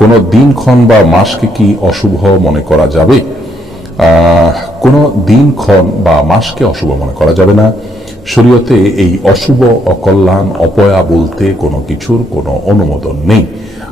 কোনো দিনক্ষণ বা মাসকে কি অশুভ মনে করা যাবে? কোনো দিনক্ষণ বা মাসকে অশুভ মনে করা যাবে না। শরীয়তে এই অশুভ, অকল্যাণ, অপয়া বলতে কোনো কিছুর কোনো অনুমোদন নেই।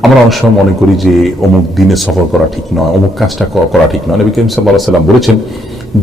আমরা অনেক সময় মনে করি যে অমুক দিনে সফর করা ঠিক নয়, অমুক কাজটা করা ঠিক নয়। নবী করিম সাল্লাহ সাল্লাম বলেছেন,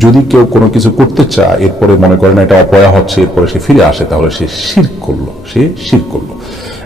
যদি কেউ কোনো কিছু করতে চায়, এরপরে মনে করে না এটা অপয়া হচ্ছে, এরপরে সে ফিরে আসে, তাহলে সে শির করল, সে শির করল।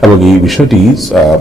এবং এই বিষয়টি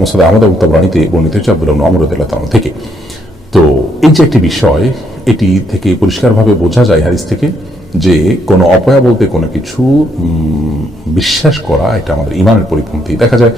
মোসাদ আহমদ আবুতাবরানিতে বর্ণিত হয়েছে আব্দুল আমরুদ্দাহ থেকে। তো এই যে একটি বিষয়, এটি থেকে পরিষ্কারভাবে বোঝা যায় হাদিস থেকে যে কোনো অপয়া বলতে কোনো কিছু বিশ্বাস করা, এটা আমাদের ইমানের পরিপন্থী। দেখা যায়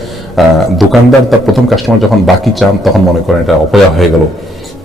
দোকানদার তার প্রথম কাস্টমার যখন বাকি চান, তখন মনে করেন এটা অপয়া হয়ে গেল।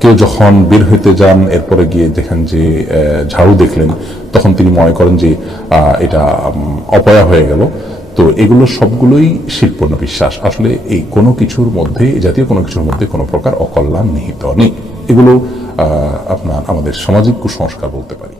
কেউ যখন বের হইতে যান, এরপরে গিয়ে দেখেন যে ঝাড়ু দেখলেন, তখন তিনি মনে করেন যে এটা অপয়া হয়ে গেল। তো এগুলো সবগুলোই শিল্প বিশ্বাস আসলে এই কোনো কিছুর মধ্যে, এই জাতীয় কোনো কিছুর মধ্যে কোনো প্রকার অকল্যাণ নিহিত নেই। এগুলো আপনার আমাদের সামাজিক কুসংস্কার বলতে পারি।